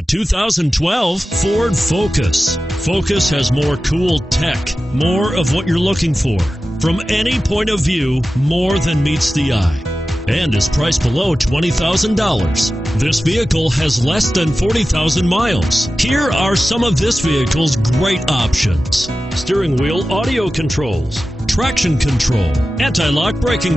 The 2012 Ford Focus. Focus has more cool tech, more of what you're looking for. From any point of view, more than meets the eye. And is priced below $20,000. This vehicle has less than 40,000 miles. Here are some of this vehicle's great options steering wheel audio controls, traction control, anti lock braking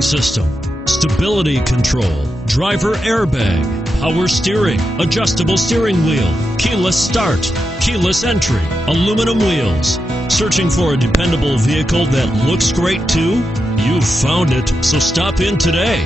system, stability control, driver airbag power steering, adjustable steering wheel, keyless start, keyless entry, aluminum wheels. Searching for a dependable vehicle that looks great too? You've found it, so stop in today.